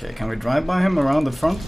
Okay, can we drive by him around the front?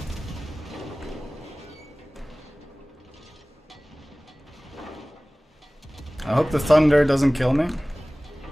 I hope the thunder doesn't kill me.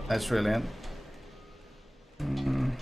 That's really it. Mm.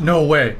No way.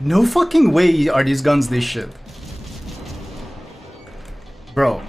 No fucking way are these guns this shit. Bro.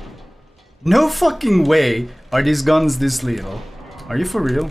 No fucking way are these guns this lethal. Are you for real?